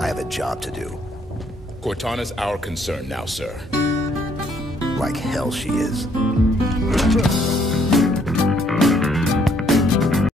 I have a job to do. Cortana's our concern now, sir. Like hell she is.